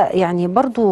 يعني برضو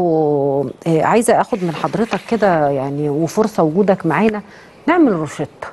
آه، عايزة أخد من حضرتك كده يعني وفرصة وجودك معانا نعمل روشتة.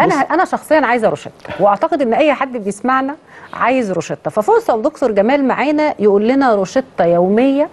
أنا أنا شخصيا عايزة روشتة وأعتقد إن أي حد بيسمعنا عايز روشتة. ففرصة الدكتور جمال معانا يقول لنا روشتة يومية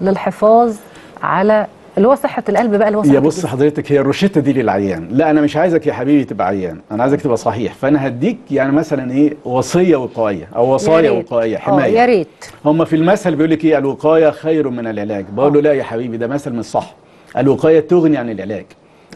للحفاظ على اللي هو صحة القلب بقى اللي هو صحة يا بص. حضرتك هي الروشتة دي للعيان. لا أنا مش عايزك يا حبيبي تبقى عيان أنا عايزك تبقى صحيح. فأنا هديك يعني مثلا إيه وصية وقائيه أو وصايا. وقائيه آه حماية. يا ريت. هم في المثل بيقول لك إيه الوقاية خير من العلاج. بقول له لا يا حبيبي ده مثل مش صح. الوقاية تغني عن العلاج.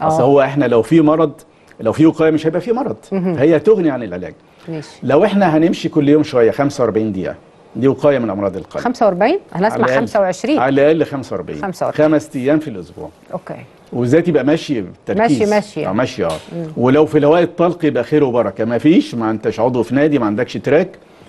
أصل آه. هو إحنا لو في مرض لو في وقاية مش هيبقى في مرض. هي تغني عن العلاج. ماشي. لو إحنا هنمشي كل يوم شوية 45 دقيقة دي وقاية من أمراض القلب. 45 أنا أسمع على الأقل- 25 على الأقل 45 45. خمس أيام في الأسبوع. okay. وازاي تبقى ماشي بتركيز. ماشي- ماشي. آه ماشي آه. ولو في الهواء الطلق يبقى خير وبركة. ما فيش ما انتش عضو في نادي ما عندكش track.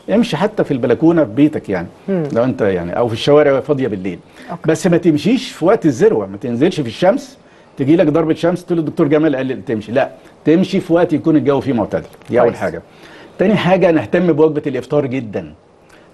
امشي حتى في البلكونة في بيتك يعني. لو أنت يعني أو في الشوارع فاضية بالليل. okay. بس ما تمشيش في وقت الذروة. ما تنزلش في الشمس. تجي لك ضربة شمس تقول الدكتور جمال قال لي تمشي. لا تمشي في وقت يكون الجو فيه معتدل. دي أول. حاجة. تاني حاجة نهتم بوجبة الإفطار جدا.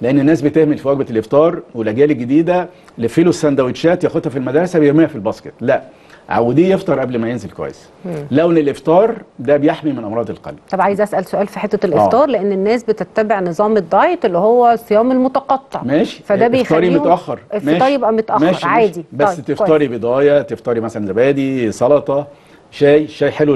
لأن الناس بتهمل في وجبة الإفطار والأجيال الجديدة تلفي له السندوتشات ياخدها في المدرسة بيرميها في ال basket. لا عوديه يفطر قبل ما ينزل كويس. لو إن الإفطار ده بيحمي من أمراض القلب. طب عايزه أسأل سؤال في حتة الإفطار لأن الناس بتتبع نظام ال diet اللي هو الصيام المتقطع. ماشي. فده بيخليهم متأخر. الفطار يبقى متأخر. ماشي عادي. بس طيب، تفطري بيضاية تفطري مثلا زبادي سلطة شاي شاي حلو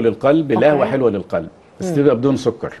للقلب okay. حلوة للقلب بس تبقى بدون سكر.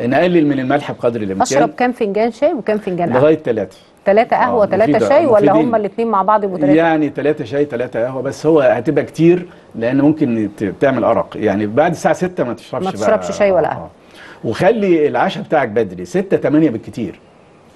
نقلل من الملح بقدر الامكان. أشرب كام فنجان شاي وكام فنجان قهوة؟ لغاية ثلاثة ثلاثة قهوة آه، ثلاثة مفيدة- شاي ولا. هما الاثنين مع بعض يبقوا ثلاثة يعني ثلاثة شاي ثلاثة قهوة بس هو هتبقى كتير لأن ممكن تعمل أرق. يعني بعد الساعة 6 ما تشربش ما. تشربش شاي ولا قهوة. آه. وخلي العشاء بتاعك بدري. 6 8 بالكتير.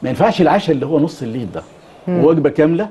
ما ينفعش العشاء اللي هو نص الليل ده. وجبة كاملة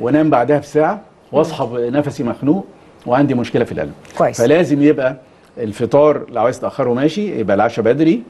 وأنام بعدها بساعة وأصحى نفسي مخنوق وعندي مشكلة في القلب. كويس. فلازم يبقى الفطار لو عايز تأخره ماشي يبقى العشاء بدري.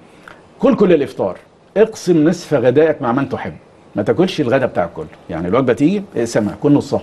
كل كل الإفطار. اقسم نصف غدائك مع من تحب. ما تاكلش الغدا بتاعك كله. يعني الوجبة تيجي اقسمها كل نصها.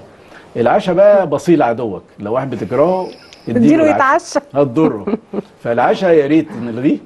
العشاء بقى بصيل عدوك. لو واحد بتكرهه اديله. يتعشى. هتضره. فالعشاء يا ريت نلغيه.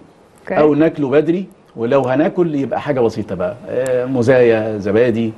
أو ناكله بدري. ولو هناكل يبقى حاجة بسيطة بقى. آه، مزايا زبادي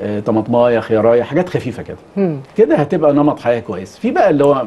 آه، طماطماية خيارايه حاجات خفيفة كده. كده هتبقى نمط حياة كويس. في بقى اللي هو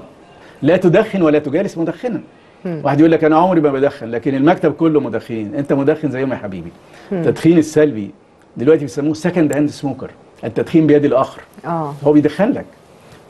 لا تدخن ولا تجالس مدخنا. واحد يقول لك أنا عمري ما بدخن لكن المكتب كله مدخنين. أنت مدخن زيهم يا حبيبي. التدخين السلبي دلوقتي بيسموه second hand smoker التدخين بيد الآخر. آه. هو بيدخن لك.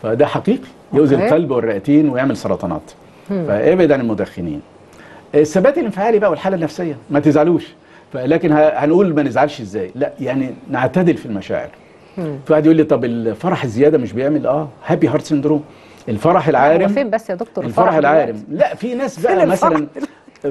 فده حقيقي. يؤذي. القلب والرئتين ويعمل سرطانات. فأبعد عن المدخنين. الثبات الانفعالي بقى والحالة النفسية. ما تزعلوش. لكن هنقول ما نزعلش إزاي. لا يعني نعتدل في المشاعر. في واحد يقول لي طب الفرح الزيادة مش بيعمل؟ آه happy heart syndrome الفرح العارم؟ فين بس يا دكتور؟ الفرح؟ العارم. لا في ناس بقى مثلا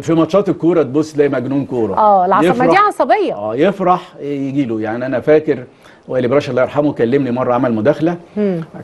في ماتشات الكورة تبص تلاقي مجنون كورة. آه العصبية دي عصبية. آه يفرح يجي له. يعني أنا فاكر وائل براشا الله يرحمه كلمني مرة عمل مداخلة.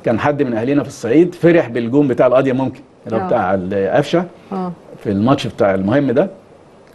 كان حد من اهالينا في الصعيد فرح بالجون بتاع القضية ممكن اللي آه. هو بتاع القفشه آه. في الماتش بتاع المهم ده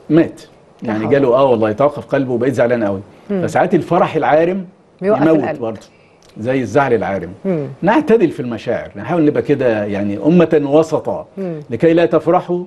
مات. يعني. جاله آه والله يتوقف قلبه وبقيت زعلان قوي فساعات الفرح العارم بيوقف يموت. برضه. زي الزعل العارم. مم. نعتدل في المشاعر نحاول نبقى كده يعني أمة وسطا مم. لكي لا تفرحوا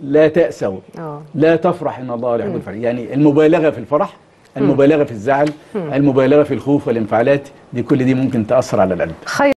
لا تأسوا. آه. لا تفرح إن الله لا يحب الفرح. يعني المبالغة في الفرح المبالغة في الزعل المبالغة في الخوف والانفعالات دي كل دي ممكن تأثر على القلب خير.